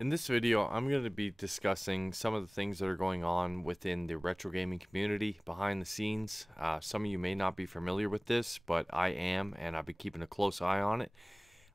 In this video, I'm going to be discussing some of the things that are going on within the retro gaming community behind the scenes. Uh, some of you may not be familiar with this, but I am, and I've been keeping a close eye on it.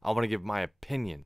I want to give my opinion.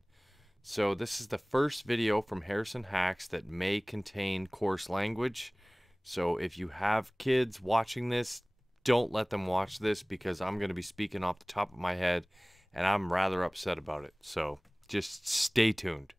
So this is the first video from Harrison Hacks that may contain coarse language. So if you have kids watching this, don't let them watch this because I'm going to be speaking off the top of my head, and I'm rather upset about it. So just stay tuned.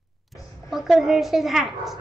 Welcome to Harrison Hacks.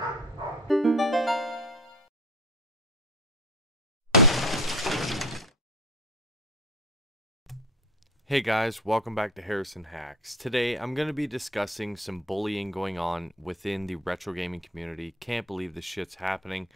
Hey guys, welcome back to Harrison Hacks. Today I'm going to be discussing some bullying going on within the retro gaming community. Can't believe this shit's happening.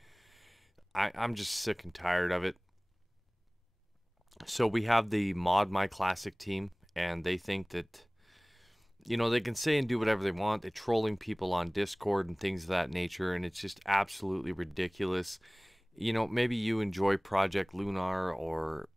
I, I'm just sick and tired of it. So we have the Mod My Classic team, and they think that, you know, they can say and do whatever they want. They're trolling people on Discord and things of that nature, and it's just absolutely ridiculous. You know, maybe you enjoy Project Lunar or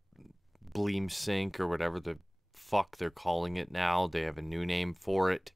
Bleem Sync or whatever the fuck they're calling it now. They have a new name for it.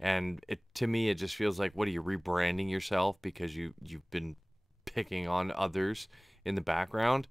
And it to me it just feels like what are you rebranding yourself because you you've been picking on others in the background.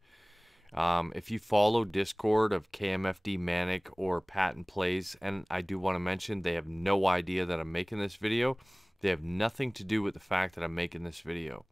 Um, if you follow Discord of KMFD Manic or Patton Plays, and I do want to mention they have no idea that I'm making this video. They have nothing to do with the fact that I'm making this video.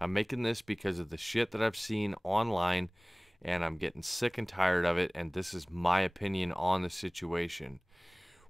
I'm making this because of the shit that I've seen online and I'm getting sick and tired of it. And this is my opinion on the situation.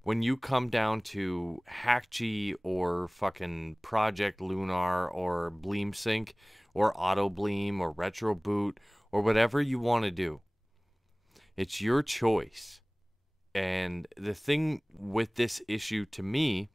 When you come down to Hakchi or fucking Project Lunar or Bleem Sync or Auto Bleem or Retro Boot or whatever you want to do, it's your choice. And the thing with this issue to me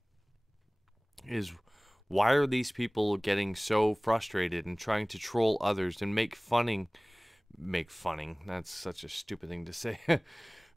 is why are these people getting so frustrated and trying to troll others and make funning make funning that's such a stupid thing to say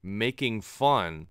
making fun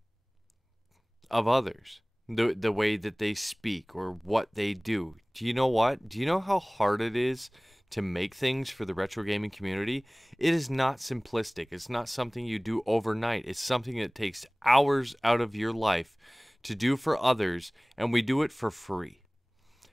of others the the way that they speak or what they do. Do you know what? Do you know how hard it is to make things for the retro gaming community it is not simplistic it's not something you do overnight it's something that takes hours out of your life to do for others and we do it for free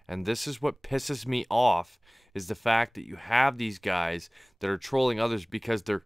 and this is what pisses me off is the fact that you have these guys that are trolling others because they're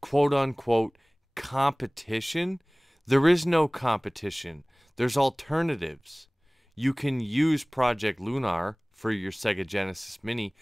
quote unquote competition. There is no competition. There's alternatives. You can use Project Lunar for your Sega Genesis Mini,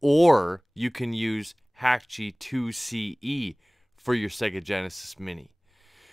or you can use Hakchi 2CE for your Sega Genesis Mini.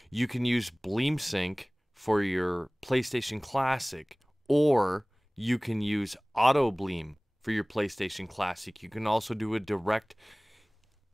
You can use Bleem Sync for your PlayStation Classic, or you can use Auto Bleem for your PlayStation Classic. You can also do a direct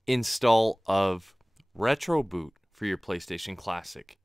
install of Retro Boot for your PlayStation Classic.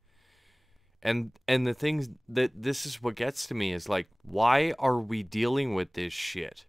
And and the things that this is what gets to me is like why are we dealing with this shit?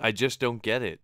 I just don't get it.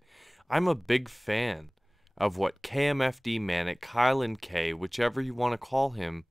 I'm a big fan of what KMFD Manic, Kylan K, whichever you want to call him,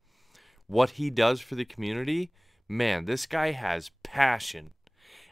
what he does for the community. Man, this guy has passion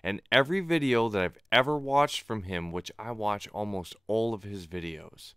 and every video that I've ever watched from him, which I watch almost all of his videos,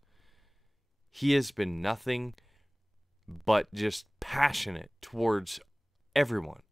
he has been nothing but just passionate towards everyone.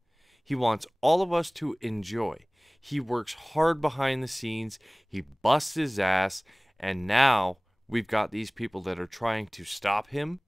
He wants all of us to enjoy. He works hard behind the scenes, he busts his ass, and now we've got these people that are trying to stop him.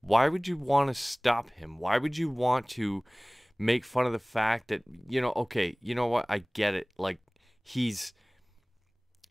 Why would you want to stop him? Why would you want to make fun of the fact that you know okay you know what? I get it. Like he's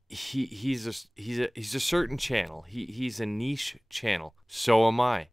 he he's a he's a he's a certain channel. He he's a niche channel. So am i.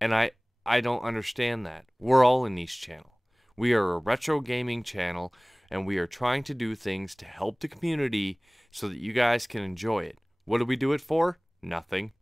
And i i don't understand that. We're all a niche channel. We are a retro gaming channel and we are trying to do things to help the community so that you guys can enjoy it what do we do it for nothing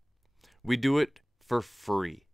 we do it for free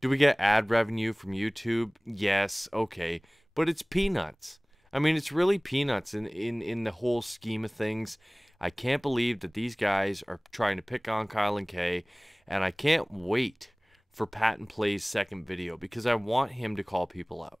do we get ad revenue from YouTube? Yes, okay. But it's peanuts. I mean, it's really peanuts in, in, in the whole scheme of things. I can't believe that these guys are trying to pick on Kylan Kay, and I can't wait for Patton Play's second video because I want him to call people out.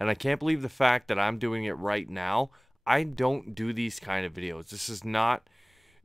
And I can't believe the fact that I'm doing it right now. I don't do these kind of videos. This is not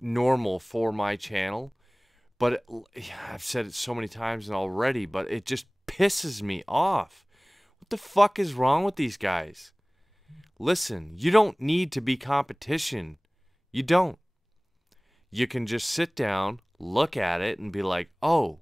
normal for my channel. But it, I've said it so many times already, but it just pisses me off. What the fuck is wrong with these guys? Listen, you don't need to be competition. You don't. You can just sit down, look at it, and be like, oh,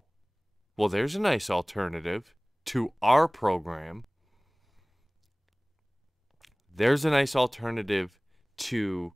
well, there's a nice alternative to our program. There's a nice alternative to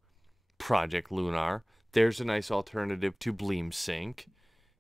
Project Lunar. There's a nice alternative to Bleem Sync.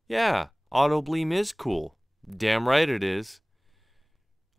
Yeah, Auto Bleem is cool. Damn right it is.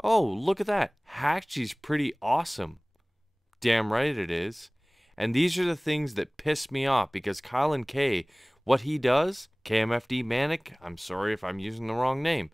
Oh, look at that. Hakchi's pretty awesome. Damn right it is. And these are the things that piss me off because Kylan K, what he does, KMFD Manic, I'm sorry if I'm using the wrong name,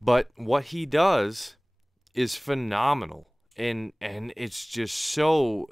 but what he does is phenomenal. And and it's just so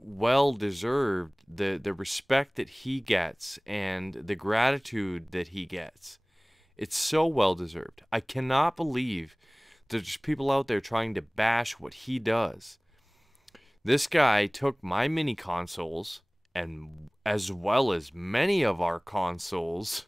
well deserved the the respect that he gets and the gratitude that he gets. It's so well deserved. I cannot believe there's people out there trying to bash what he does. This guy took my mini consoles and as well as many of our consoles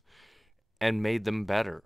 and made them better.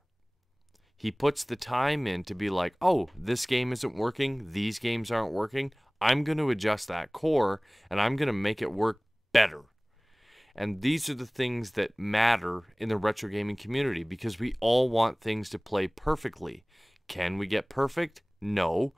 He puts the time in to be like, "Oh, this game isn't working. These games aren't working. I'm going to adjust that core and I'm going to make it work better." And these are the things that matter in the retro gaming community because we all want things to play perfectly. Can we get perfect? No.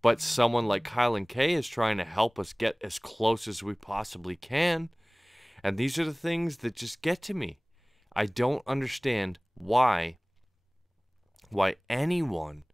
But someone like Kylan K is trying to help us get as close as we possibly can. And these are the things that just get to me. I don't understand why why anyone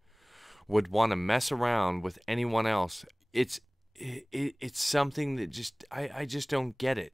would want to mess around with anyone else. It's it, it's something that just I, I just don't get it.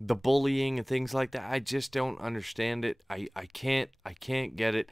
The bullying and things like that, I just don't understand it. I, I can't I can't get it.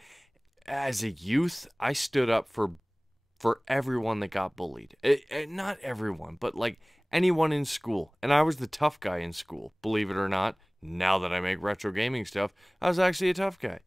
As a youth, I stood up for for everyone that got bullied. It, it, not everyone, but like anyone in school. And I was the tough guy in school, believe it or not. Now that I make retro gaming stuff, I was actually a tough guy.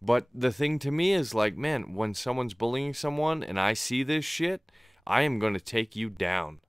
But the thing to me is like, man, when someone's bullying someone and I see this shit, I am going to take you down.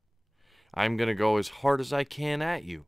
I'm going to go as hard as I can at you.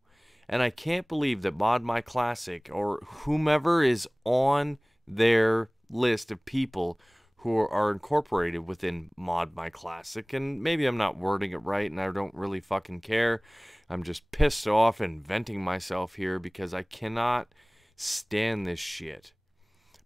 And I can't believe that Mod My Classic or whomever is on their list of people who are incorporated within Mod My Classic. And maybe I'm not wording it right and I don't really fucking care. I'm just pissed off and venting myself here because I cannot stand this shit.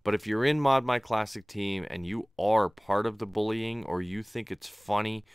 But if you're in Mod My Classic team and you are part of the bullying or you think it's funny,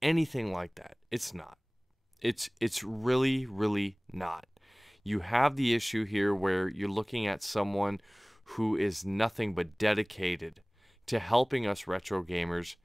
anything like that, it's not. It's it's really really not. You have the issue here where you're looking at someone who is nothing but dedicated to helping us retro gamers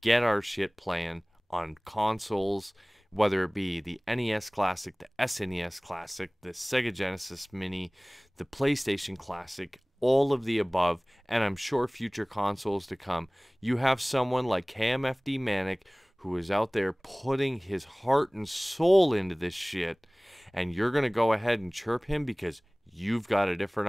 get our shit playing on consoles, whether it be the NES Classic, the SNES Classic, the Sega Genesis Mini, the PlayStation Classic, all of the above, and I'm sure future consoles to come. You have someone like KMFD Manic who is out there putting his heart and soul into this shit, and you're going to go ahead and chirp him because you've got a different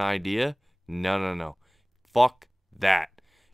idea? No, no, no. Fuck that.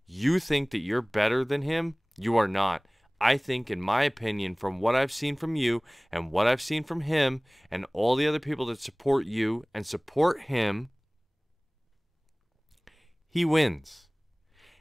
You think that you're better than him? You are not. I think, in my opinion, from what I've seen from you and what I've seen from him and all the other people that support you and support him, he wins.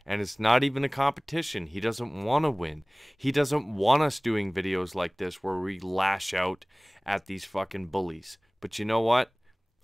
And it's not even a competition. He doesn't want to win. He doesn't want us doing videos like this where we lash out at these fucking bullies. But you know what?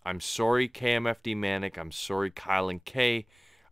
I'm sorry, KMFD Manic. I'm sorry, Kyle Kylan K.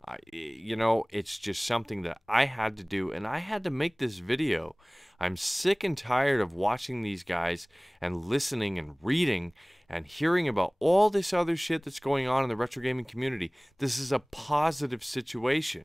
I, you know, it's just something that I had to do, and I had to make this video. I'm sick and tired of watching these guys and listening and reading and hearing about all this other shit that's going on in the retro gaming community. This is a positive situation,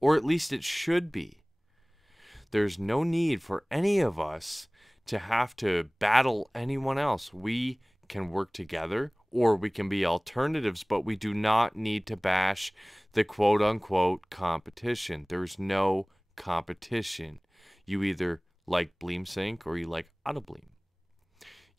or at least it should be. There's no need for any of us to have to battle anyone else. We can work together or we can be alternatives, but we do not need to bash the quote unquote competition. There's no competition. You either like Bleem Sync or you like AutoBleem.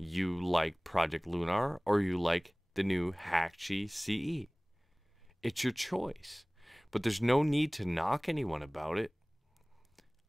You like Project Lunar or you like the new Hakchi CE. It's your choice. But there's no need to knock anyone about it.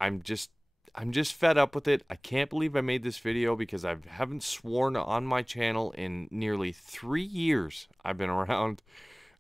I'm just I'm just fed up with it. I can't believe I made this video because I haven't sworn on my channel in nearly three years I've been around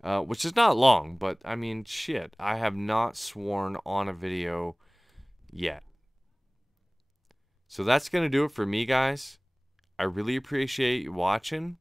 uh, which is not long, but I mean, shit, I have not sworn on a video yet. So that's going to do it for me, guys. I really appreciate you watching.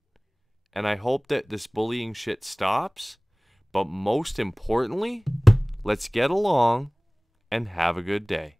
And I hope that this bullying shit stops. But most importantly, let's get along and have a good day.